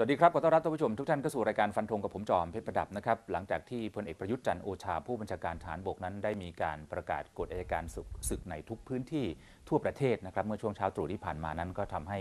สวัสดีครับขอต้อนรับท่านผู้ชมทุกท่านเข้าสู่รายการฟันธงกับผมจอมเพชรประดับนะครับหลังจากที่พลเอกประยุทธ์จันทร์โอชาผู้บัญชาการฐานบกนั้น ได้มีการประกาศกฎอัยการศึกศึกในทุกพื้นที่ทั่วประเทศนะครับเมื่อช่วงเช้าตรู่ที่ผ่านมานั้นก็ทำให้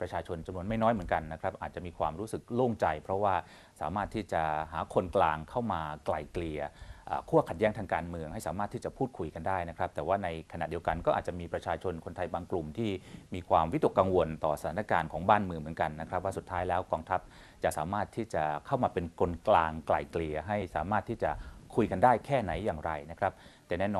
ประชาชนจำนวนไม่น้อยเหมือนกันนะครับอาจจะมีความรู้สึกโล่งใจ เพราะว่าสามารถที่จะหาคนกลางเข้ามาไกล่เกลี่ยอ่า ขั้วขัดแย้งทางการเมืองให้สามารถที่จะพูดคุยกันได้นะครับ แต่ว่าในขณะเดียวกันก็อาจจะมีประชาชนคนไทยบางกลุ่มที่มีความวิตกกังวลต่อสถานการณ์ของบ้านเมืองเหมือนกันนะครับ ว่าสุดท้ายแล้วกองทัพจะสามารถที่จะเข้ามาเป็นกลกลางไกล่เกลี่ยให้สามารถที่จะคุยกันได้แค่ไหนอย่างไรนะครับ แต่แน่น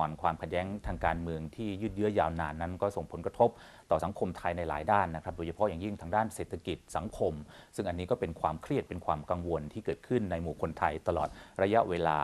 อนความขัดแย้งทางการเมืองที่ยืดเยื้อยาวนานนั้น ก็ส่งผลกระทบต่อสังคมไทยในหลายด้านนะครับ โดยเฉพาะอย่างยิ่งทางด้านเศรษฐกิจสังคม ซึ่งอันนี้ก็เป็นความเครียดเป็นความกังวลที่เกิดขึ้นในหมู่คนไทยตลอดระยะเวลา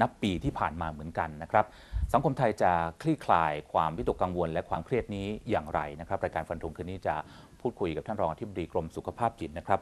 นับปีที่ผ่านมาเหมือนกันนะครับ สังคมไทยจะคลี่คลายความวิตกกังวล และความเครียดนี้อย่างไรนะครับรายการฟันธงคืนนี้จะพูดคุยกับท่านรองอธิบดีกรมสุขภาพจิตนะครับ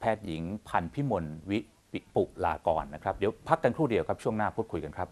แพทย์หญิงพันพิมลวิปิปุลากรนะครับ เดี๋ยวพักกันครู่เดียวครับช่วงหน้าพูดคุยกันครับ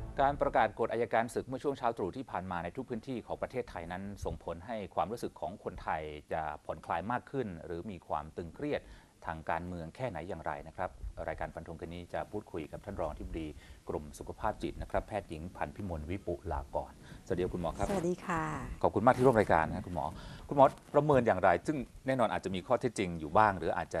การประกาศกฎอายการศึกเมื่อช่วงเช้าตรู่ที่ผ่านมาในทุกพื้นที่ของประเทศไทยนั้น ส่งผลให้ความรู้สึกของคนไทยจะผ่อนคลายมากขึ้น หรือมีความตึงเครียดทางการเมืองแค่ไหนอย่างไรนะครับ รายการฟันธงคืนนี้จะพูดคุยกับท่านรองที่บดีกรมสุขภาพจิตนะครับแพทย์หญิงพันพิมลวิปุลากรสวัสดีครับคุณหมอครับ สวัสดีค่ะ ขอบคุณมากที่ร่วมรายการนะครับคุณหมอ คุณหมอประเมินอย่างไร ซึ่งแน่นอนอาจจะมีข้อเท็จจริงอยู่บ้าง หรืออาจจะ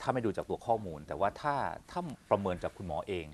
ถ้าไม่ดูจากตัวข้อมูล แต่ว่าถ้าถ้าประเมินจากคุณหมอเอง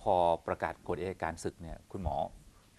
พอประกาศกฎอัยการศึกเนี่ยคุณหมอ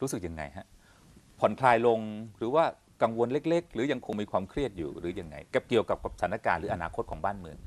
รู้สึกยังไงฮะผ่อนคลายลงหรือว่ากังวลเล็ก ๆ หรือยังคงมีความเครียดอยู่หรือยังไงกับเกี่ยวกับสถานการณ์หรืออนาคตของบ้านเมือง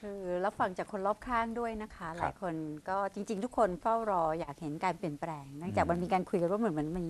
คือรับฟังจากคนรอบข้างด้วยนะคะครับหลายคนก็จริง ๆ ทุกคนเฝ้ารออยากเห็นการเปลี่ยนแปลงเนื่องจากอืมมันมีการคุยกันว่าเหมือนมันมี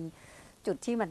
จุดที่มัน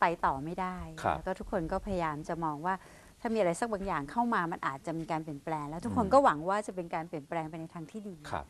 ไปต่อไม่ได้ครับแล้วก็ทุกคนก็พยายามจะมองว่าถ้ามีอะไรสักบางอย่างเข้ามามันอาจจะมีการเปลี่ยนแปลง แล้วทุกคนอืมก็หวังว่าจะเป็นการเปลี่ยนแปลงไปในทางที่ดีครับ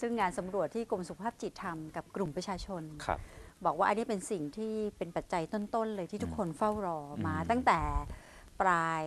ซึ่งงานสำรวจที่กรมสุขภาพจิตทำกับกลุ่มประชาชน ครับ บอกว่าอันนี้เป็นสิ่งที่เป็นปัจจัยต้นๆเลยที่ทุกอืมคนเฝ้ารอมา อืมตั้งแต่ปลาย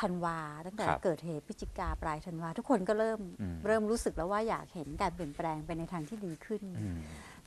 ธันวาตั้งแต่ครับเกิดเหตุพฤศจิกาปลายธันวาทุกคนก็เริ่มอืม เริ่มรู้สึกแล้วว่าอยากเห็นการเปลี่ยนแปลงไปในทางที่ดีขึ้น อืม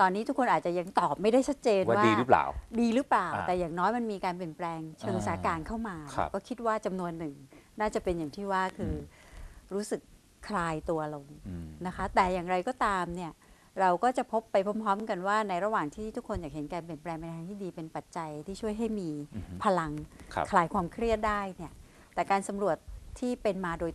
ตอนนี้ทุกคนอาจจะยังตอบไม่ได้ชัดเจนว่าว่า ดีหรือเปล่า ดีหรือเปล่า อ่าแต่อย่างน้อยมันมีการเปลี่ยนแปลงเชิงอ่าสถานการณ์เข้ามา ครับก็คิดว่าจำนวนหนึ่ง น่าจะเป็นอย่างที่ว่าคืออรู้สึก คลายตัวลงอืมนะคะ แต่อย่างไรก็ตามเนี่ยเราก็จะพบไปพร้อม ๆ กันว่าในระหว่างที่ทุกคนอยากเห็นการเปลี่ยนแปลงไปในทางที่ดีเป็นปัจจัยที่ช่วยให้มีอือฮึพลังครับคลายความเครียดได้เนี่ยแต่การสำรวจที่เป็นมาโดย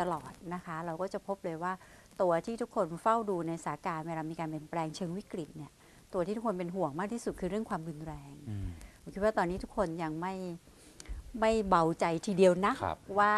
ตลอดนะคะ เราก็จะพบเลยว่าตัวที่ทุกคนเฝ้าดูในสถานการณ์เวลามีการเปลี่ยนแปลงเชิงวิกฤตเนี่ยตัวที่ทุกคนเป็นห่วงมากที่สุดคือเรื่องความรุนแรงอืมผมคิดว่าตอนนี้ทุกคนยังไม่ไม่เบาใจทีเดียวนะครับว่า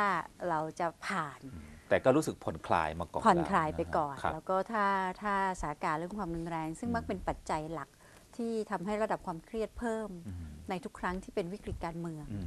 เราจะผ่าน แต่ก็รู้สึกผ่อนคลายมาก่อนผ่อนแล้วคลายไปก่อน ครับ แล้วก็ถ้าถ้าสถานการณ์เรื่องความรุนแรง ซึ่งอืมมักเป็นปัจจัยหลักที่ทำให้ระดับความเครียดเพิ่ม อืมในทุกครั้งที่เป็นวิกฤตการเมือง อืม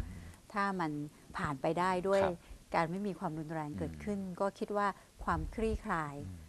ถ้ามันผ่านไปได้ด้วยครับการไม่มีความรุนแรงเกิดอืมขึ้น ก็คิดว่าความคลี่คลาย อืม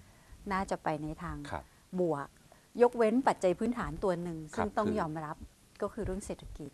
น่าจะไปในทางครับ บวก ยกเว้นปัจจัยพื้นฐานตัวหนึ่ง ซึ่งครับต้องคือ ยอมรับก็คือเรื่องเศรษฐกิจ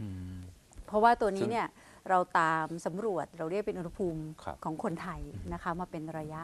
อืม เพราะว่าตัวซึ่นี้งเนี่ย เราตามสำรวจเราเรียกเป็นอุณหภูมิครับของคนไทยอืมนะคะมาเป็นระยะ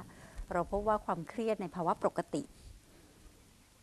เราพบว่าความเครียดในภาวะปกติ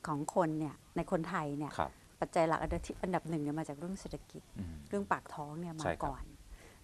ของคนเนี่ยในคนไทยเนี่ยครับปัจจัยหลักอันดับที่อันดับหนึ่งเนี่ยมาจากเรื่องเศรษฐกิจอืมเรื่องปากท้องเนี่ยใช่มาครับก่อน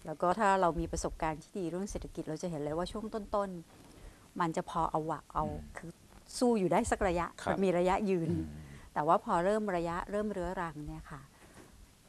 แล้วก็ถ้าเรามีประสบการณ์ที่ดีเรื่องเศรษฐกิจเราจะเห็นเลยว่าช่วงต้นๆ มันจะพอเอาวะเอาคือสู้อยู่ได้สักระยะครับมันมีระยะยืนอืมแต่ว่าพอเริ่มระยะเริ่มเรื้อรังเนี่ยค่ะ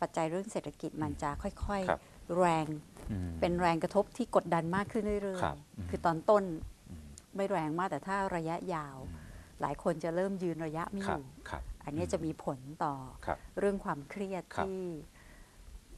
ปัจจัยเรื่องเศรษฐกิจมันจะค่อยครับๆ แรงอืมเป็นแรงกระทบที่กดดันมากขึ้นเรื่อยครับอืมๆคือตอนต้นอืมไม่แรงมากแต่ถ้าระยะยาวอืมหลายคนจะเริ่มยืนระยะไม่คอรับยู่ครับอันนี้จะมีผลต่อครับเรื่องความเครียดครับที่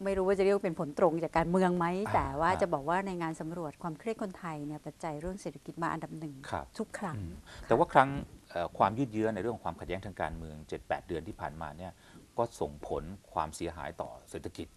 ไม่รู้ว่าจะเรียกว่าเป็นผลตรงจากการเมืองไหมอ่าแต่ว่าอ่าจะบอกว่าในงานสำรวจความเครียดคนไทยเนี่ยปัจจัยเรื่องเศรษฐกิจมาอันดับหนึ่งครับทุกครั้งอืมแต่ว่าครั้งเอ่อความยืดเยื้อในเรื่องของความขัดแย้งทางการเมือง 7-8 เดือนที่ผ่านมาเนี่ยก็ส่งผลความเสียหายต่อเศรษฐกิจ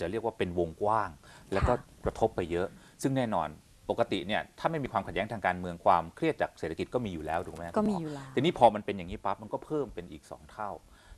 จะเรียกว่าเป็นวงกว้าง แล้วก็กระทบไปเยอะ ซึ่งแน่นอนปกติเนี่ยถ้าไม่มีความขัดแย้งทางการเมืองความเครียดจากเศรษฐกิจก็มีอยู่แล้วถูกไหมครับก็คุณหมีอยู่แล้วทีนี้พอมันเป็นอย่างนี้ปั๊บมันก็เพิ่มเป็นอีก 2 เท่า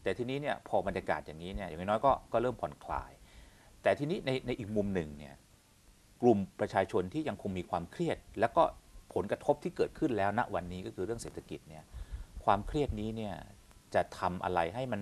แต่ทีนี้เนี่ยพอบรรยากาศอย่างนี้เนี่ยอย่างน้อยๆก็ก็เริ่มผ่อนคลาย แต่ทีนี้ในในอีกมุมหนึ่งเนี่ยกลุ่มประชาชนที่ยังคงมีความเครียด แล้วก็ผลกระทบที่เกิดขึ้นแล้วณวันนี้ก็คือเรื่องเศรษฐกิจเนี่ยความเครียดนี้เนี่ยจะทำอะไรให้มัน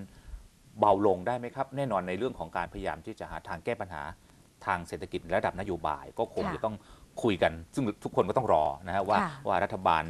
เบาลงได้ไหมครับ แน่นอนในเรื่องของการพยายามที่จะหาทางแก้ปัญหาทางเศรษฐกิจระดับนโยบาย ก็คงค่ะจะต้องคุยกัน ซึ่งทุกคนก็ต้องรอนะฮะว่าค่ะว่ารัฐบาล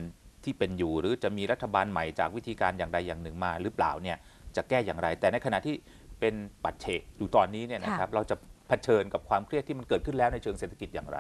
ที่เป็นอยู่หรือจะมีรัฐบาลใหม่จากวิธีการอย่างใดอย่างหนึ่งมาหรือเปล่าเนี่ยจะแก้อย่างไร แต่ในขณะที่เป็นปัจเจกอยู่ตอนนี้เนี่ยนะครับเราจะเผชิญกับความเครียดที่มันเกิดขึ้นแล้วในเชิงเศรษฐกิจอย่างไร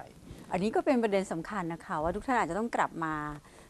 อันนี้ก็เป็นประเด็นสำคัญนะคะว่าทุกท่านอาจจะต้องกลับมา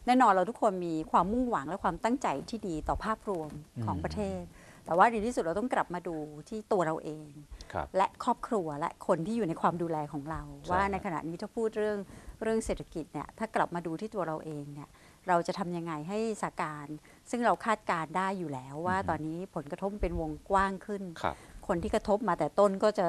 แน่นอนเราทุกคนมีความมุ่งหวังและความตั้งใจที่ดีต่อภาพรวมของอืมประเทศ แต่ว่าดีที่สุดเราต้องกลับมาดูที่ตัวเราเอง ครับ และครอบครัวและคนที่อยู่ในความดูแลของเรา ใช่ว่าครับในขณะนี้ถ้าพูดเรื่องเรื่องเศรษฐกิจเนี่ยถ้ากลับมาดูที่ตัวเราเองเนี่ยเราจะทำยังไงให้สถานการณ์ซึ่งเราคาดการณ์ได้อยู่แล้วว่าอือฮึ ตอนนี้ผลกระทบเป็นวงกว้างขึ้น ครับ คนที่กระทบมาแต่ต้นก็จะ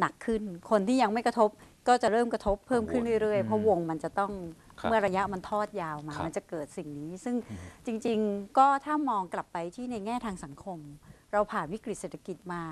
หนักขึ้น คนที่ยังไม่กระทบก็จะเริ่มกระทบเพิ่มขึ้นเรื่อยอืมๆเพราะวงมันจะต้องครับเมื่อระยะมันทอดยาวมา ครับมันจะเกิดสิ่งนี้ ซึ่งอืมจริงๆ ก็ถ้ามองกลับไปที่ในแง่ทางสังคม เราผ่านวิกฤตเศรษฐกิจมา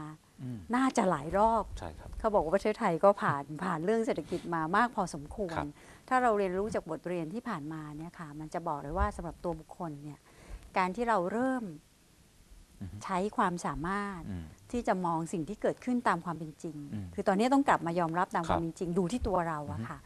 อืมน่าจะหลายรอบใช่ครับเขาบอกว่าประเทศไทยก็ผ่านผ่านเรื่องเศรษฐกิจมามากพอสมควครัรบถ้าเราเรียนรู้จากบทเรียนที่ผ่านมาเนี่ยค่ะ มันจะบอกเลยว่าสำหรับตัวบุคคลเนี่ยการที่เราเริ่มอือฮึใช้ความสามารถอืมที่จะมองสิ่งที่เกิดขึ้นตามความเป็นจริงอืมคือตอนนี้ต้องกลับมายอมรับตามคครับวามเป็นจริง ดูที่ตัวเราอืออะฮึค่ะ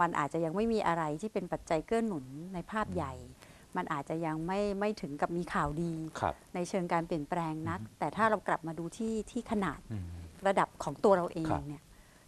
มันอาจจะยังไม่มีอะไรที่เป็นปัจจัยเกื้อหนุนในภาพอืมใหญ่ มันอาจจะยังไม่ไม่ถึงกับมีข่าวดีครับในเชิงการเปลี่ยนแปลงนักอือฮึแต่ถ้าเรากลับมาดูที่ที่ขนาดอืมระดับของตัวเราเองครับเนี่ย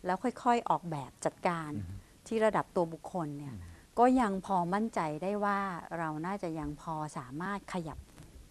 แล้วค่อยๆออกแบบจัดการอืมที่ระดับตัวบุคคลเนี่ยอืมก็ยังพอมั่นใจได้ว่าเราน่าจะยังพอสามารถขยับ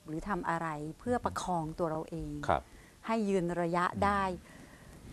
หรือทำอะไรเพื่อประคองตัวเราเองครับให้ยืนระยะได้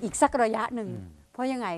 อีกสักระยะหนึ่งอืมเพราะยังไง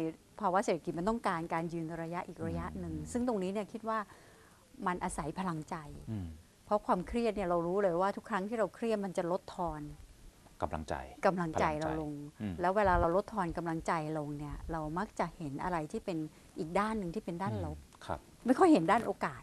ภาวะเศรษฐกิจมันต้องการการยืนระยะอีกระยะหนึ่งอืมซึ่งตรงนี้เนี่ยคิดว่า มันอาศัยพลังใจอืมเพราะความเครียดเนี่ยเรารู้เลยว่าทุกครั้งที่เราเครียดมันจะลดทอนกำลังใจกำลังใจพลังใจเราลงอืมแล้วเวลาเราลดทอนกำลังใจลงเนี่ย เรามักจะเห็นอะไรที่เป็นอีกด้านหนึ่งที่เป็นด้านลบครับไม่ค่อยเห็นด้านโอกาส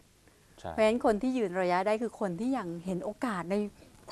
ใช่เพราะฉะนั้นคนที่ยืนระยะได้คือคนที่ยังเห็นโอกาสใน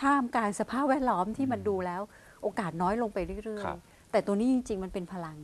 ท่ามกลางสภาพแวดล้อมที่มันดูแล้ว โอกาสน้อยลงไปเรื่อยครับๆแต่ตัวนี้จริง ๆ มันเป็นพลัง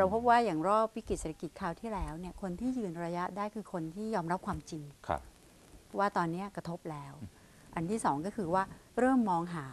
เราพบว่าอย่างรอบวิกฤตเศรษฐกิจคราวที่แล้วเนี่ยคนที่ยืนระยะได้คือคนที่ยอมรับความจริงครับ ว่าตอนเนี้ยกระทบแล้ว อันที่สองก็คือว่าเริ่มมองหา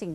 สิ่ง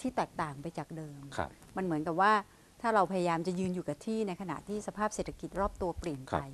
ที่แตกต่างไปจากเดิมครับมันเหมือนกับว่าถ้าเราพยายามจะยืนอยู่กับที่ในขณะที่สภาพเศรษฐกิจรอบตัวเปลี่ยนครัไปบ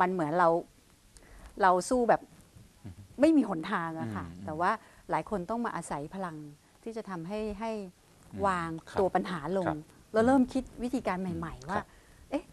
มันเหมือนเราเราสู้แบบไม่มีหนทางอะค่ะอืมแต่ว่าหลายคนต้องมาอาศัยพลังที่จะทำให้ให้อืมวางครับตัวปัญหาลง ครับแล้วเริ่มคิดวิธีการใหม่ๆคว่ารับเอ๊ะ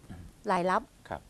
รายรับครับ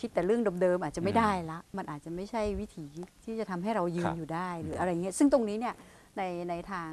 คิดแต่เรื่องเดิมๆอาจจะไม่อืมได้ละ มันอาจจะไม่ใช่วิถีที่จะทำให้เรายืคนรับอยู่ได้หรือมอะไรเงี้ยซึ่งตรงนี้เนี่ยในในทาง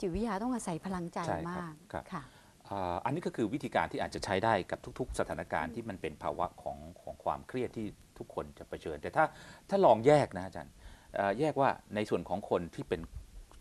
จิตวิทยาต้องอาศัยพลังใจใช่ครับมากครับค่ะอ่าอันนี้ก็คือวิธีการที่อาจจะใช้ได้กับทุก ๆ สถานการณ์ที่มันเป็นภาวะของของความเครียดที่ทุกคนจะเผชิญ แต่ถ้าถ้าลองแยกนะอาจารย์เอ่อแยกว่าในส่วนของคนที่เป็น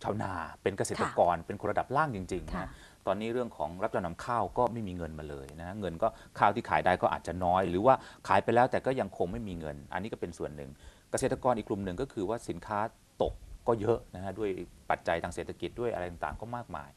ชาวนาเป็นเกษตรกรเป็นคนระดับล่างจริงๆค่ะนะ ตอนนี้เรื่องของรับจำนำข้าวก็ไม่มีเงินมาเลยนะเงินก็ข้าวที่ขายได้ก็อาจจะน้อย หรือว่าขายไปแล้วแต่ก็ยังคงไม่มีเงิน อันนี้ก็เป็นส่วนหนึ่ง เกษตรกรอีกกลุ่มหนึ่งก็คือว่าสินค้าตกก็เยอะนะฮะด้วยปัจจัยทางเศรษฐกิจด้วยอะไรต่างๆก็มากมาย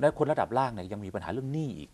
และคนระดับล่างเนี่ยยังมีปัญหาเรื่องหนี้อีก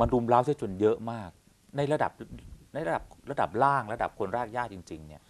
มันรุมเร้าเสียจนเยอะมาก ในระดับในระดับระดับล่างระดับคนรากหญ้าจริงๆเนี่ย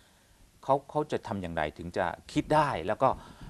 เขาเขาจะทำอย่างไรถึงจะคิดได้แล้วก็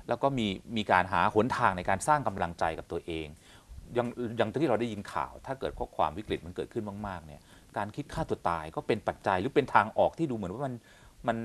แล้วก็มีมีการหาหนทางในการสร้างกำลังใจกับตัวเอง อย่างอย่างที่เราได้ยินข่าว ถ้าเกิดข้อความวิกฤตมันเกิดขึ้นมากๆเนี่ยการคิดฆ่าตัวตายก็เป็นปัจจัยหรือเป็นทางออกที่ดูเหมือนว่ามันมัน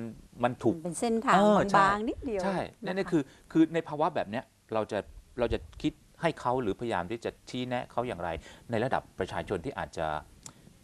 มันถูกเป็นเส้นทางเออใช่บางๆนิดเดียวใช่นั่นนะนี่คะคือคือในภาวะแบบเนี้ยเราจะเราจะคิดให้เขาหรือพยายามที่จะชี้แนะเขาอย่างไร ในระดับประชาชนที่อาจจะ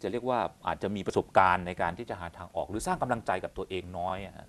จะเรียกว่าอาจจะมีประสบการณ์ในการที่จะหาทางออก หรือสร้างกำลังใจกับตัวเองน้อยอะฮะ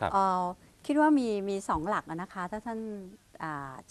ครับเอ่อคิดว่ามีมีสองหลักอะนะคะ ถ้าท่านอ่า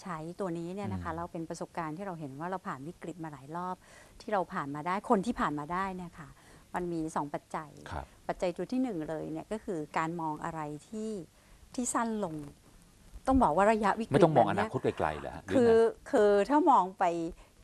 ใช้ตัวนี้เนี่ยนะคะอืมเราเป็นประสบการณ์ที่เราเห็นว่าเราผ่านวิกฤตมาหลายรอบ ที่เราผ่านมาได้คนที่ผ่านมาได้เนี่ยค่ะมันมีสองปัจจัยครับปัจจัยตัวที่หนึ่งเลยเนี่ยก็คือการมองอะไรที่ที่สั้นลง ต้องบอกว่าระยะวิกฤตไม่ต้องมองอแบบนาเนี้ยคตไกลๆเลยฮะเรื่คืองอนั้นคือถ้ามองไป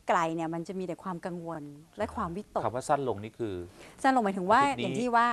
ไกลเนี่ยมันจะมีแต่ความกังวลและความวิตกคำว่าสั้นลงนี่คือ สั้นลงหมายถึงว่าอาทิตย์นี้อย่างที่ว่า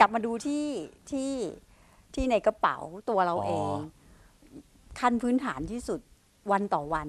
กลับมาดูที่ที่ที่ในกระเป๋าตัวเราอ๋อเอง ขั้นพื้นฐานที่สุดวันต่อวัน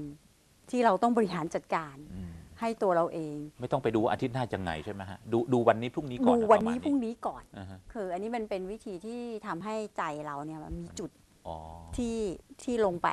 ที่เราต้องบริหารจัดการอืมให้ตัวเราเอง ไม่ต้องไปดูว่าอาทิตย์หน้าจะไงใช่ไหมฮะดูดูวันนี้พรุ่งนี้ก่ดูอนนะวันประมาณนี้พรุ่งนี้ก่อนอ่าฮะคืออันนี้มันเป็นวิธีที่ทำให้ใจเราเนี่ยมันมีจุดอ๋อที่ที่ลงไป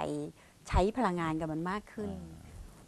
ใช้พลังงานกับมันมากขึ้นอ่า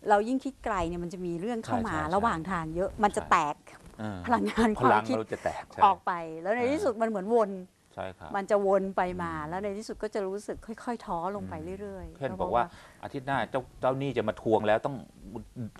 เรายิ่งคิดไกลเนี่ยมันจะมีเรื่องเข้ามาใช่ใช่ใช่ระหว่างทางเยอะมันจะใช่แตกเออพลังงานพควาลัมงคิดเราจะแตกใช่ออกไป แล้วในอ่าที่สุดมันเหมือนวน ใช่ครับมันจะวนไปมาอืมแล้วในที่สุดก็จะรู้สึกค่อยๆ ท้อลงไปเรื่อยๆเช่นพระบอกว่าอาทิตย์หน้าเจ้าเจ้าหนี้จะมาทวงแล้วต้อง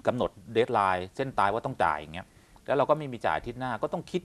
กำหนดเดทไลน์เส้นตายว่าต้องจ่ายอย่างเงี้ยแล้วเราก็ไม่มีจ่ายอาทิตย์หน้าก็ต้องคิด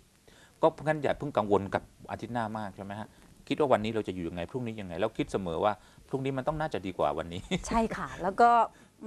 ก็เพราะงั้นอย่าเพิ่งกังวลกับอาทิตย์หน้ามากใช่ไหมฮะคิดว่าวันนี้เราจะอยู่ยังไงพรุ่งนี้ยังไง แล้วคิดเสมอว่าพรุ่งนี้มันต้องน่าจะดีกว่าวันนี้ ใช่ค่ะ แล้วก็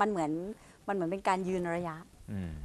มันเหมือนมันเหมือนเป็นการยืนระยะอืม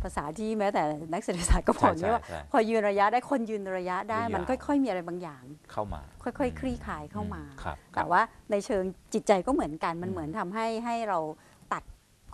ภาษาที่แม้แต่นักเศรษฐศาสตร์ก็บใช่อกเนี่ยว่าใช่พอยืนระยะได้คนยืนระยะได้ระยะมันค่อย ๆ มีอะไรบางอย่าง เข้ามา ค่อย ๆ คลี่คลายเข้ามาครับคแต่รับว่าในเชิงจิตใจก็เหมือนกันมันอืมเหมือนทำให้ให้เราตัด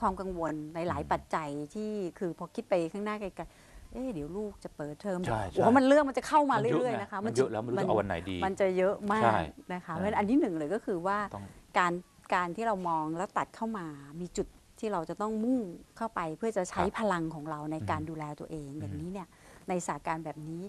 ความกังวลในหลายอืมปัจจัยที่คือพอคิดไปข้างหน้าไกลๆเอ๊ะเดี๋ยวลูกจะเปิดเทอมใช่โอ้ใช่โหมันเรื่องมันจะเข้ามามันเยอะเรื่อยไงๆนะคะมันเยอะแล้วไม่รู้จะเอาวันไหนดี มันจะเยอะมาใช่กนะคะใช่เพราะฉะนั้นอันที่หนึ่งเลยก็คือว่าต้องการการที่เรามองแล้วตัดเข้ามามีจุด ที่เราจะต้องมุ่งเข้าไปเพื่อจะใช้ครับพลังของเราในการอืมดูแลตัวเองอืมอย่างนี้เนี่ยในสถานการณ์แบบนี้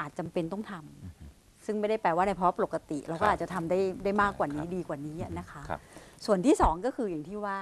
อาจจำเป็นต้องทำซึ่งไม่ได้แปลว่าในภาวะปกติ เราครัก็บอาจจะทำได้ได้มากกว่านี้ครับดีกว่านี้นะคะครับส่วนที่สองก็คืออย่างที่ว่า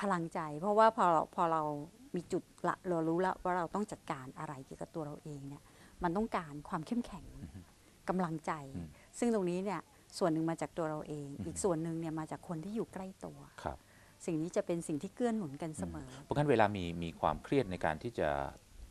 พลังใจ เพราะว่าพอเราพอเรามีจุดละเรารู้แล้วว่าเราต้องจัดการอะไรเกี่ยวกับตัวเราเองเนี่ยมันต้องการความเข้มแข็งกำลังใจอืมซึ่งตรงนี้เนี่ยส่วนหนึ่งมาจากตัวเราเองอืมอีกส่วนหนึ่งเนี่ยมาจากคนที่อยู่ใกล้ตัวครับ สิ่งนี้จะเป็นสิ่งที่เกื้อหนุนกันเสมอ เพราะงั้นเวลามีมีความเครียดในการที่จะ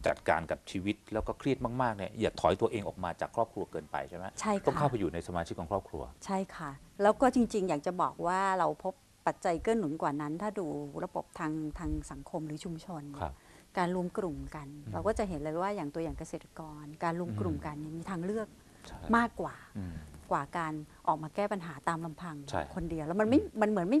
จัดการกับชีวิตแล้วก็เครียดมากๆเนี่ยอย่าถอยตัวเองออกมาจากครอบครัวเกินไปใช่ไหมใช่ต้องค่ะเข้าไปอยู่ในสมาชิกของครอบครัว ใช่ค่ะ แล้วก็จริง ๆ อยากจะบอกว่าเราพบปัจจัยเกื้อหนุนกว่านั้น ถ้าดูระบบทางทางสังคมหรือชุมชนครับการรวมกลุ่มกันอืมเราก็จะเห็นเลยว่าอย่างตัวอย่างเกษตรกร การรวมกลุ่มอืมกันเนี่ยมีทางเลือกใช่มากกว่าอืมกว่าการออกมาแก้ปัญหาตามลำพังใช่คนเดียว แล้วมันไม่มันเหมือนไม่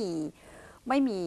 มี ไม่มี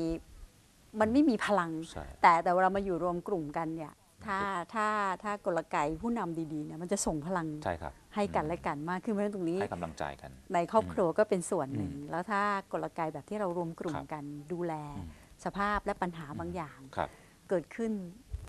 มันไม่มีพลังใช่แต่แต่เวลามาอยู่รวมกลุ่มกันเนี่ยถ้าถ้าถ้ากลไกผู้นำดีๆเนี่ยมันจะส่งพลังใช่ครับให้กันและกันมากขึ้นเพราะฉะนั้นตรงนี้ให้กำลังใจกัน ในครอบครัวก็เป็นส่วนหนึ่งอืมแล้วถ้ากลไกแบบที่เรารวมกลุ่มครับกันดูแลอืมสภาพและปัญหาบางอย่างครับเกิดขึ้น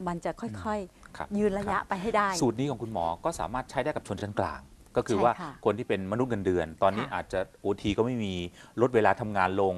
มันจะค่อยครับๆยืนระยะครับไปให้ได้ สูตรนี้ของคุณหมอก็สามารถใช้ได้กับชนชั้นกลาง ก็คือใช่ว่าค่ะคนที่เป็นมนุษย์เงินเดือน ตอนนี้ค่ะอาจจะโอทีก็ไม่มีลดเวลาทำงานลง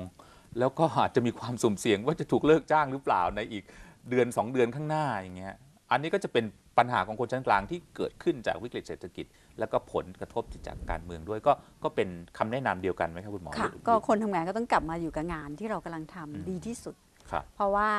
แล้วก็อาจจะมีความสุ่มเสี่ยงว่าจะถูกเลิกจ้างหรือเปล่าในอีกเดือน 2 เดือนข้างหน้าอย่างเงี้ยอันนี้ก็จะเป็นปัญหาของคนชั้นกลางที่เกิดขึ้นจากวิกฤตเศรษฐกิจ แล้วก็ผลกระทบจากการเมืองด้วยก็ก็เป็นคำแนะนำเดียวกันไหมครับคุณหมอค่ะหรือก็คนทำงานก็ต้องกลับมาอยู่กับงานที่เรากำลังทำอืมดีที่สุดครับเพราะว่า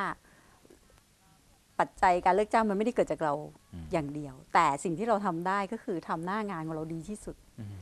ปัจจัยการเลิกจ้างมันไม่ได้เกิดจากเราอืมอย่างเดียว แต่สิ่งที่เราทำได้ก็คือทำหน้างานของเราดีที่สุดอืม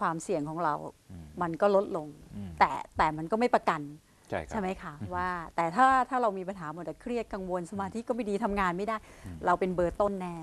ความเสี่ยงของเราอืมมันก็ลดลงอืมแต่แต่มันก็ไม่ประกันใช่ครับใช่ไหมคะอือฮึว่า แต่ถ้าถ้าเรามีปัญหาหมดแต่เครียดกังวลสมาธิก็ไม่ดีทำงานไม่ได้อืมเราเป็นเบอร์ต้นแน่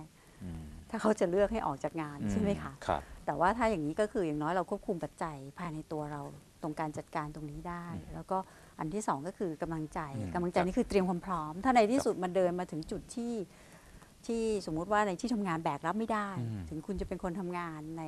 อืมถ้าเขาจะเลือกให้ออกจากงานใช่ไหมคะครับแต่ว่าถ้าอย่างนี้ก็คืออย่างน้อยเราควบคุมปัจจัยภายในตัวเราตรงการจัดการตรงนี้ได้อืมแล้วก็อันที่สองก็คือกำลังใจอืมกำลังใจครับนี่คือเตรียมความพร้อม ถ้าในที่สุดมันเดินมาถึงจุดที่ที่สมมุติว่าในที่ทำงานแบกรับไม่ได้อืมถึงคุณจะเป็นคนทำงานใน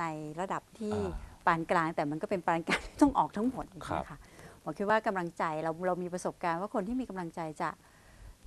ในระดับที่อ่าปานกลาง แต่มันก็เป็นปานกลางที่ต้องออกทั้งหมดอย่างครันี้บค่ะผมคิดว่ากำลังใจเราเรามีประสบการณ์ว่าคนที่มีกำลังใจจะ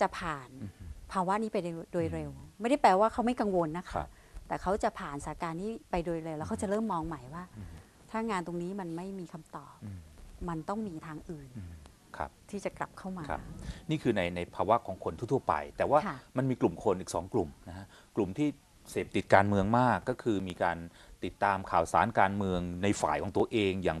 จะผ่านอือฮึภาวะนี้ไปโดยเร็ว ไม่ได้แปลว่าเขาไม่กังวลนะครัคะบแต่เขาจะผ่านสถานการณ์นี้ไปโดยเร็วแล้วเขาจะเริ่มมองใหม่ว่าอืมถ้างานตรงนี้มันไม่มีคำตอบอืมมันต้องมีทางอื่นอืมครับที่จะกลับเข้ามาครับนี่คือในในภาวะของคนทั่วๆไป แต่ว่าค่ะมันมีกลุ่มคนอีก 2 กลุ่มนะฮะกลุ่มที่เสพติดการเมืองมากก็คือมีการ ติดตามข่าวสารการเมืองในฝ่ายของตัวเองอย่าง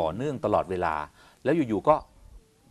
ต่อเนื่องตลอดเวลา แล้วอยู่ๆก็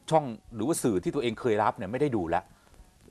ช่องหรือว่าสื่อที่ตัวเองเคยรับเนี่ยไม่ได้ดูแล้ว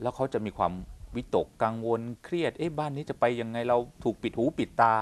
แล้วเขาจะมีความวิตกกังวลเครียดเอ๊ะบ้านนี้จะไปยังไงเราถูกปิดหูปิดตา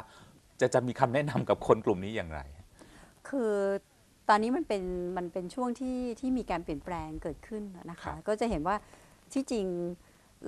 จะจะมีคำแนะนำกับคนกลุ่มนี้อย่างไร คือตอนนี้มันเป็นมันเป็นช่วงที่ที่มีการเปลี่ยนแปลงเกิดขึ้นนะครัคะบก็จะเห็นว่าที่จริง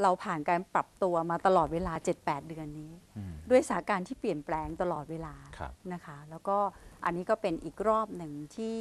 เราผ่านการปรับตัวมาตลอดเวลา 7-8 เดือนนี้อืมด้วยสถานการณ์ที่เปลี่ยนแปลงตลอดเวลาครับนะคะ แล้วก็อันนี้ก็เป็นอีกรอบหนึ่งที่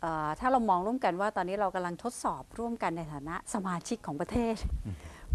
เอ่อถ้าเรามองร่วมกันว่าตอนนี้เรากำลังทดสอบร่วมกันในฐานะสมาชิกของประเทศ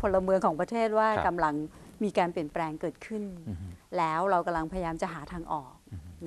พลเมืองของประเทศว่าครับกำลังมีการเปลี่ยนแปลงเกิดขึ้นอืมแล้วเรากำลังพยายามจะหาทางออก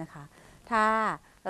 นะคะ ถ้า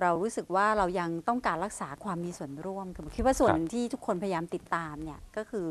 เรารู้สึกว่าเรายังต้องการรักษาความมีส่วนร่วมคือผมคิดว่าส่วนครับหนึ่งที่ทุกคนพยายามติดตามเนี่ยก็คือ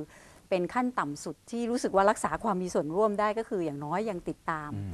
เป็นขั้นต่ำสุดที่รู้สึกว่ารักษาความมีส่วนร่วมได้ก็คืออย่างน้อยยังติดตามอืม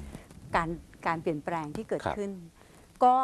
การการเปลี่ยนแปลงที่เกิดครับขึ้น ก็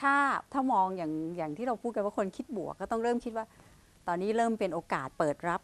ถ้าถ้ามองอย่างอย่างที่เราพูดกันว่าคนคิดบวกก็ต้องเริ่มคิดว่า ตอนนี้เริ่มเป็นโอกาสเปิดรับ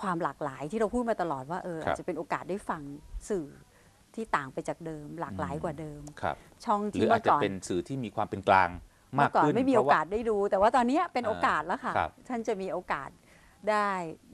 ความหลากหลายที่เราพูดมาตลอดว่าเออครับอาจจะเป็นโอกาสได้ฟังสื่อที่ต่างไปจากเดิม หลากหลายอืมกว่าเดิมครับช่องหรืที่ออาเมื่จอจะก่อนเป็นสื่อที่มีความเป็นกลางมาเมื่กอก่อนขึ้นไม่มีเพโอราะว่กาสได้ดู แต่ว่าตอนนี้เป็นอ่าโอกาสแล้วค่ะครับท่านจะมีโอกาส ได้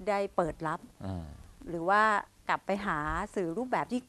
ได้เปิดรับอืมหรือว่ากลับไปหาสื่อรูปแบบที่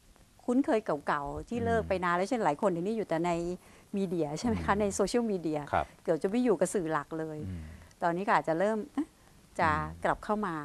คุ้นเคยเก่าๆ ที่เลิกอืมไปนานแล้วเช่นหลายคนเดี๋ยวนี้อยู่แต่ในมีเดียใช่ไหมคะอืมในโซเชียลมีเดียครับเกือบจะไม่อยู่กับสื่อหลักเลยอืมตอนนี้ก็อาจจะเริ่มเอ๊ะจะอืมกลับเข้ามา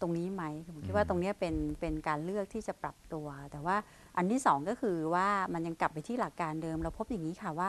ตรงนี้ไหมผมคิดอืว่ามตรงเนี้ยเป็นเป็นการเลือกที่จะปรับตัว แต่ว่าอันที่สองก็คือว่ามันยังกลับไปที่หลักการเดิม เราพบอย่างนี้ค่ะว่า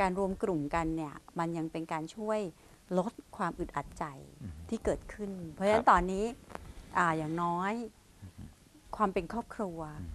การรวมกลุ่มกันเนี่ยมันยังเป็นการช่วยลดความอึดอัดใจอืม ที่เกิดขึ้น เพราะฉะนั้ครันบตอนนี้อ่าอย่างน้อย ความเป็นครอบครัวอืม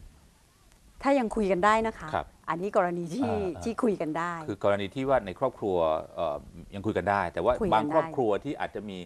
ถ้ายังคุยกันได้นะคะ ครับอันนี้กรณีที่อ่าอ่า ที่คุยกันได้ คือกรณีที่ว่าในครอบครัวเอ่อยังคุยกันได้ แต่ว่าคุยกันบางครอบได้ ครัวที่อาจจะมี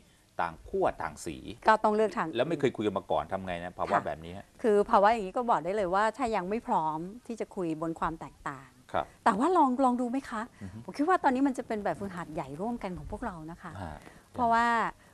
ต่างขั้วต่างสี ก็ต้องเลือกทาง แล้วไม่เคยคุยกันมาก่อนทำไงนะภาวะค่ะ แบบนี้ฮะคือภาวะอย่างนี้ก็บอกได้เลยว่า ถ้ายังไม่พร้อมที่จะคุยบนความแตกต่าง ครับ แต่ว่าลองลองดูไหมคะ อือฮึ ผมคิดว่าตอนนี้มันจะเป็นแบบฝึกหัดใหญ่ร่วมกันของพวกเรานะคะ ฮะ เพราะว่าเอ่อ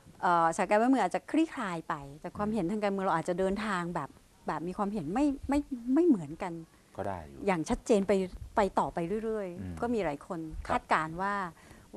สถานการณ์บ้านเมืองอาจจะคลี่คลายไป แต่ความเห็นทางการเมืองเราอาจจะเดินทางแบบแบบมีความเห็นไม่ไม่ไม่เหมือนกันก็ได้อยู่ อย่างชัดเจนไปไปต่อไปเรื่อยอืมๆ ก็มีหลายคนครับคาดการณ์ว่า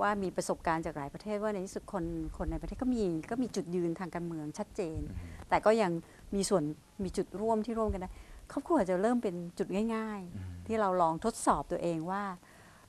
ว่ามีประสบการณ์จากหลายประเทศว่าในที่สุดคนคนในประเทศก็มีก็มีจุดยืนทางการเมืองชัดเจน อืม แต่ก็ยังมีส่วนมีจุดร่วมที่ร่วมกันได้ครอบครัวอาจจะเริ่มเป็นจุดง่าย อืม ๆ ที่เราลองทดสอบตัวเองว่า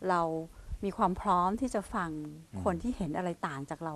เรามีความพร้อมที่จะฟังอืมคนที่เห็นอะไรต่างจากเรา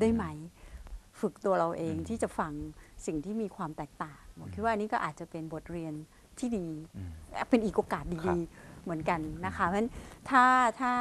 ได้ไหม ฝึกตัวเราเองอืมที่จะฟังสิ่งที่มีความแตกต่างผมคิดว่าอันนี้ก็อาจจะเป็นบทเรียนที่ดีอืมเป็นอีกโอกาสครัดีบๆเหมือนกันนะคะเพราะฉะนั้นถ้าถ้า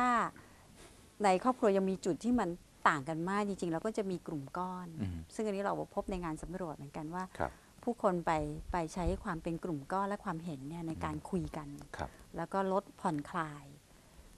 ในครอบครัวยังมีจุดที่มันต่างกันมากจริงๆเราก็จะมีกลุ่มก้อนอืมซึ่งอันนี้เราพบในงานสำรวจเหมือนกันว่าครับผู้คนไปไปใช้ความเป็นกลุ่มก้อนและความเห็นเนี่ยในการคุยกันครับแล้วก็ลดผ่อนคลาย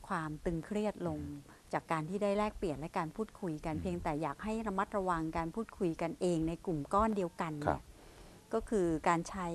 ความตึงเครียดลง จากการที่ได้แลกเปลี่ยนและการพูดคุยกันอืมเพียงแต่อยากให้ระมัดระวังการพูดคุยกันเองในกลุ่มก้อนเดียวกันครัเนี่บยก็คือการใช้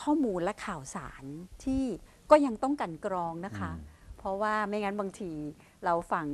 ข้อมูลและข่าวสารที่ก็ยังต้องกลันกรองนะคะอืมเพราะว่าไม่งั้นบางทีเราฟัง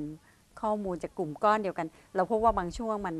ข้อมูลจากกลุ่มก้อนเดียวกัน เราพบว่าบางช่วงมัน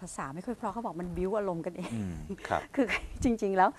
ภาษาไม่ค่อยเพราะเขาบอกมันบิ้วอารมณ์กันเองอืมครับคือจริง ๆ แล้ว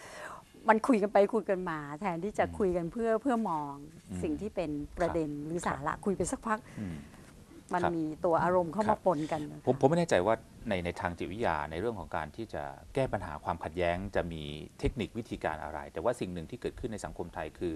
มันคุยกันไปคุยกันมา แทนที่จะอืมคุยกันเพื่อเพื่อมองอืมสิ่งที่เป็นประเด็นหรือครัสาบระคุยไปสักพักอืมมันครับมีตัวอารมณ์เข้าครัมาบปนกันผมผมไม่แน่ใจว่าในในทางจิตวิทยาในเรื่องของการที่จะแก้ปัญหาความขัดแย้งจะมีเทคนิควิธีการอะไร แต่ว่าสิ่งหนึ่งที่เกิดขึ้นในสังคมไทยคือ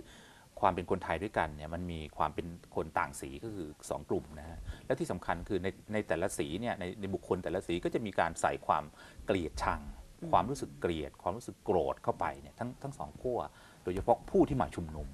ความเป็นคนไทยด้วยกันเนี่ยมันมีความเป็นคนต่างสีก็คือ 2 กลุ่มนะฮะและที่สำคัญคือในในแต่ละสีเนี่ยในในบุคคลแต่ละสีก็จะมีการใส่ความเกลียดชัง ความรู้สึกเกลียด ความรู้สึกโกรธเข้าไปเนี่ยทั้งทั้งสองขั้วโดยเฉพาะผู้ที่มาชุมนุม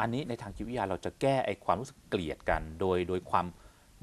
อันนี้ในทางจิตวิทยาเราจะแก้ไอ้ความรู้สึกเกลียดกัน โดยโดยความ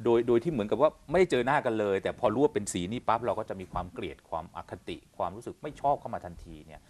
โดยโดยที่เหมือนกับว่าไม่ได้เจอหน้ากันเลย แต่พอรู้ว่าเป็นสีนี้ปั๊บเราก็จะมีความเกลียดความอคติ ความรู้สึกไม่ชอบเข้ามาทันทีเนี่ย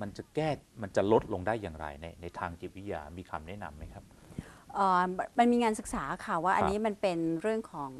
มันจะแก้มันจะลดลงได้อย่างไรในในทางจิตวิทยามีคำแนะนำไหมครับเอ่อมันมีงานศึกษาค่ะว่าอันครับนี้มันเป็นเรื่องของ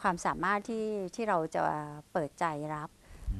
ความสามารถที่ที่เราจะเปิดใจรับ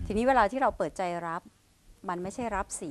ทีนี้เวลาที่เราเปิดใจรับ มันไม่ใช่รับสี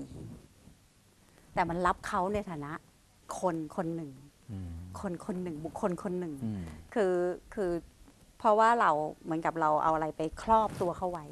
แต่มันรับเขาในฐานะ คนคนหนึ่งอืมคนคนหนึ่ง บุคคลคนหนึ่งอืมคือคือเพราะว่าเราเหมือนกับเราเอาอะไรไปครอบตัวเขาไว้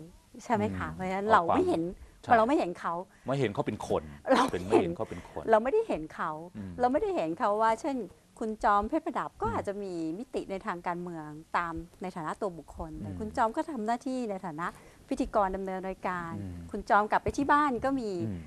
ใช่ไหมคะอืมเพราะฉะนั้นเอาเราความไม่เห็นใช่พอเราไม่เห็นเขาไม่เห็นเขาเป็นคนเราเป็นไม่ไม่เห็เห็นนเขาเป็นคน เราไม่ได้เห็นเขาอืมเราไม่ได้เห็นเขาว่า เช่น คุณจอมเพชรประดับก็อืมอาจจะมีมิติในทางการเมืองตามในฐานะตัวบุคคลแต่อืมคุณจอมก็ทำหน้าที่ในฐานะ พิธีกรดำเนินรายการ อืม คุณจอมกลับไปที่บ้านก็มีอืม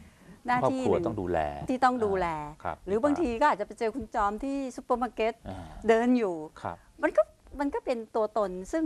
หน้าครอบที่ครัวหนึ่ต้องดูแลที่ต้องดูแล ครับหรือบางทีก็อาจจะไปเจอคุณจอมที่ซูเปอร์มาร์เก็ตอ่าเดินอยู่ ครับ มันก็มันก็เป็นตัวตนซึ่ง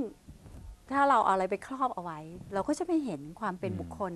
ถ้าเราเอาอะไรไปครอบเอาไว้ เราก็จะไม่เห็นความเป็นอืม บุคคล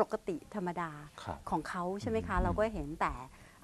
ปกติธรรมดาครับ ของเขาใช่ไหมคะอืมเราก็เห็นแต่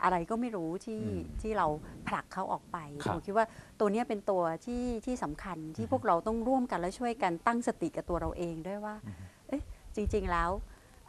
อะไรก็ไม่รู้ที่อืมที่เราผลักเขาออกไปครับผมคิดว่าตัวเนี้ยเป็นตัวที่ที่สำคัญที่อืมพวกเราต้องร่วมกันและช่วยกันตั้งสติกับตัวเราเองด้วยว่า อืมเอ๊ะ จริง ๆ แล้ว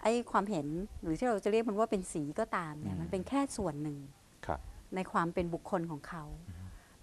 ไอ้ความเห็นหรือที่เราจะเรียกมันว่าเป็นสีก็ตามเนี่ยอืมมันเป็นแค่ส่วนหนึ่งครับในความเป็นบุคคลของเขา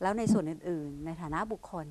แล้วในส่วนอื่น ๆ ในฐานะบุคคล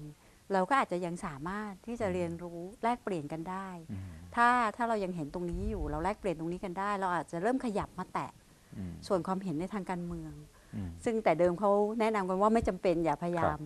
เราก็อาจจะยังสามารถที่จะเรียนรู้แลกเปลี่ยนกันได้อืมถ้าถ้าเรายังเห็นตรงนี้อยู่ เราแลกเปลี่ยนตรงนี้กันได้ เราอาจจะเริ่มขยับมาแตะอืมส่วนความเห็นในทางการเมืองอืมซึ่งแต่เดิมเขาแนะนำกันว่าไม่จำเป็นอย่าพยายาม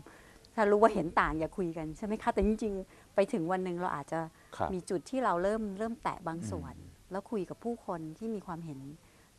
ถ้ารู้ว่าเห็นต่างอย่าคุยกันใช่ไหมคะแต่จริงๆ ไปถึงวันหนึ่งเราอาจจะครับมีจุดที่เราเริ่มเริ่มแตะบางส่วน แล้วคุยกับผู้คนที่มีความเห็น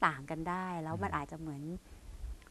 ต่างกันได้ แล้วมันอาจจะเหมือน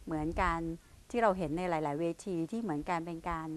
เหมือนการที่เราเห็นในหลาย ๆ เวทีที่เหมือนการเป็นการ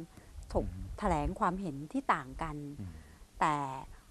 ถกอืมแถลงความเห็นที่ต่างกันอืมแต่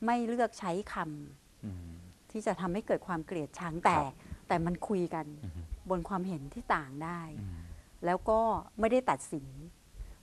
ไม่เลือกใช้คำอืมที่จะทำให้เกิดความเกลียดชังแต่ครับแต่มันคุยกันอืมบนความเห็นที่ต่างได้อืมแล้วก็ไม่ได้ตัดสิน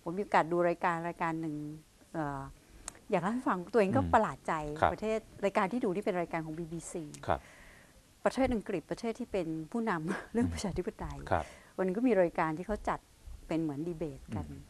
ผมมีโอกาสดูรายการรายการหนึ่งเอ่ออยากเล่าให้ฟังตัวเองก็อืมประหลาดใจครับ ประเทศรายการที่ดูที่เป็นรายการของ BBC ครับประเทศอังกฤษประเทศที่เป็นผู้นำ เรื่องประชาธิปไตย ครับ วันนี้ก็มีรายการที่เขาจัดเป็นเหมือนดีเบตกัน อืม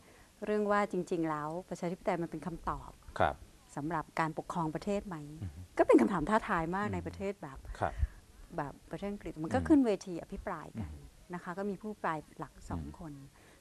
เรื่องว่าจริง ๆ แล้วประชาธิปไตยมันเป็นคำตอบครับ สำหรับการปกครองประเทศไหม อืมก็เป็นคำถามท้าทายมากอืม ในประเทศแบบครับ แบบประเทศอังกฤษมันก็อืมขึ้นเวทีอภิปรายกันนะคะ ก็มีผู้ปรายหลักสองอืมคน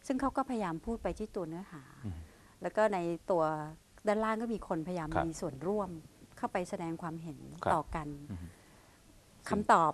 ซึ่งเขาก็พยายามพูดไปที่ตัวเนื้อหา อืม แล้วก็ในตัว ด้านล่างก็มีคนพยายามครับมีส่วนร่วม เข้าไปแสดงความเห็นครับต่อกันอืมคำตอบ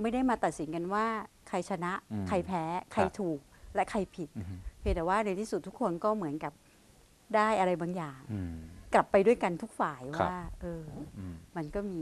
ไม่ได้มาตัดสินกันว่า ใครชนะ อืมใครแพ้ ใครครับ ถูกและใครผิด อืมเพียงแต่ว่าในที่สุดทุกคนก็เหมือนกับได้อะไรบางอย่าง อืม กลับไปด้วยกันทุกฝ่ายครับ ว่าเออ อืมมันก็มี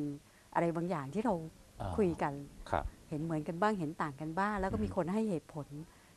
อะไรบางอย่างที่เราอ่าคุยกัน ครับ เห็นเหมือนกันบ้างเห็นต่างกันบ้าง แล้วก็มีอืม คนให้เหตุผล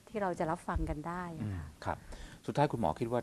ที่เราจะรับฟังกันได้อือะมค่ะ ครับ สุดท้ายคุณหมอคิดว่า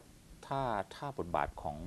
ถ้าถ้าบทบาทของ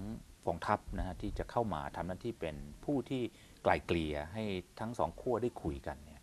กองทัพนะฮะที่จะเข้ามาทำหน้าที่เป็นผู้ที่ไกลเกลี่ยให้ทั้งสองขั้วได้คุยกันเนี่ย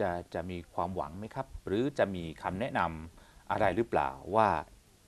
จะจะมีความหวังไหมครับ หรือจะมีคำแนะนำอะไรหรือเปล่าว่า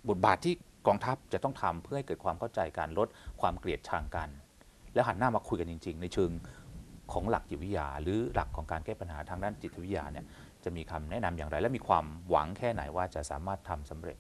บทบาทที่กองทัพจะต้องทำเพื่อให้เกิดความเข้าใจการลดความเกลียดชังกัน แล้วหันหน้ามาคุยกันจริง ๆ ในเชิงของหลักจิตวิทยา หรือหลักของการแก้ปัญหาทางด้านจิตวิทยาเนี่ยจะมีคำแนะนำอย่างไร และมีความหวังแค่ไหนว่าจะสามารถทำสำเร็จ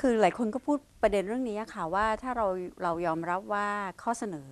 คือหลายคนก็พูดประเด็นเรื่องนี้อะค่ะว่าถ้าเราเรายอมรับว่าข้อเสนอ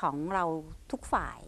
ของเราทุกฝ่าย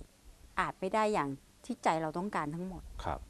อาจไม่ได้อย่างที่ใจเราต้องการทั้งหมด ครับ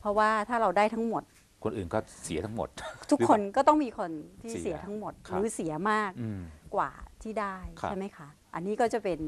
เพราะว่าถ้าเราได้ทั้งหมด คนอื่นก็เสียทั้งหมด ทุกคนก็ต้องมีคนที่เสียเสียทั้งหมดครัหบรือเสียมากอืมกว่าที่ได้ครับใช่ไหมคะอันนี้ก็จะเป็น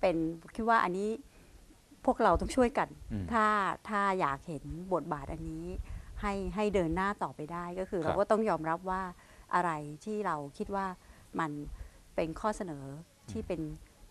เป็นคิดว่าอันนี้พวกเราต้องช่วยกันอืมถ้าถ้าอยากเห็นบทบาทอันนี้ ให้ให้เดินหน้าต่อไปได้ก็คือครับเราก็ต้องยอมรับว่าอะไรที่เราคิดว่ามันเป็นข้อเสนอที่เป็น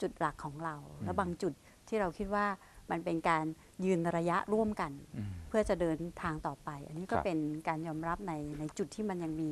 จุดหลักของเรา และบางจุดที่เราคิดว่ามันเป็นการยืนระยะร่วมกันอืมเพื่อจะเดินทางต่อไป อันนี้ก็ครับเป็นการยอมรับในในจุดที่มันยังมี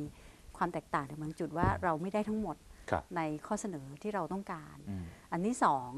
ความแตกต่างในบางจุดว่าเราไม่ได้ทั้งหมดครับในข้อเสนอที่เราต้องการอืมอันที่สอง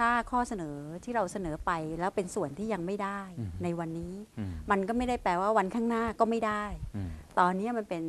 ถ้าข้อเสนอที่เราเสนอไปแล้วเป็นส่วนที่ยังไม่ได้อืมในวันนี้อืมมันก็ไม่ได้แปลว่าวันข้างหน้าก็ไม่ได้อืมตอนนี้มันเป็น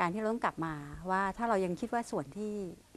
การที่เราต้องกลับมาว่าถ้าเรายังคิดว่าส่วนที่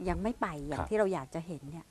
ยังไม่ไปอย่าคงรับที่เราอยากจะเห็นเนี่ย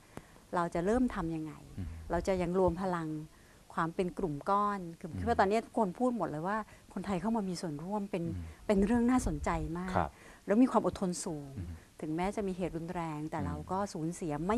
เราจะเริ่มทำยังไงอืมเราจะยังรวมพลังความเป็นกลุ่มก้อนคือคิดว่าตอนนี้ทุกคนพูดหมดเลยว่า คนไทยเข้ามามีส่วนร่วมเป็นอืมเป็นเรื่องน่าสนใจมากครับแล้วมีความอดทนสูงอืมถึงแม้จะมีเหตุรุนแรง แต่อืมเราก็สูญเสียไม่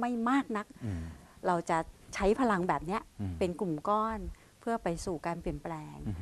ไม่มากนักอืม เราจะใช้พลังแบบเนี้ยอืมเป็นกลุ่มก้อนเพื่อไปสู่การเปลี่ยนแปลงอืม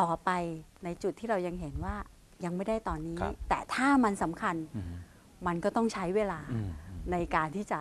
ต่อไปในจุดที่เรายังเห็นว่ายังไม่ได้ตอนนี้ครับแต่ถ้ามันสำคัญอืมมันก็ต้องใช้เวลาอืมในการที่จะ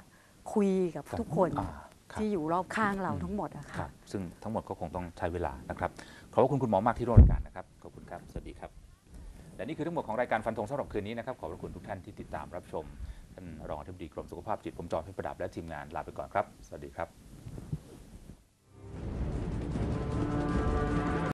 คุยกับครับทุกคนอ่าครับที่อยู่รอบข้างเราอืมทั้งหมดอะครัค่ะบซึ่งทั้งหมดก็คงต้องใช้เวลานะครับขอบพระคุณคุณหมอมากที่ร่วมรายการนะครับขอบคุณครับสวัสดีครับและนี่คือทั้งหมดของรายการฟันธงสำหรับคืนนี้นะครับขอบพระคุณทุกท่านที่ติดตามรับชม ท่านรองอธิบดีกรมสุขภาพจิตผมจอมเพชรประดับและทีมงานลาไปก่อนครับ สวัสดีครับ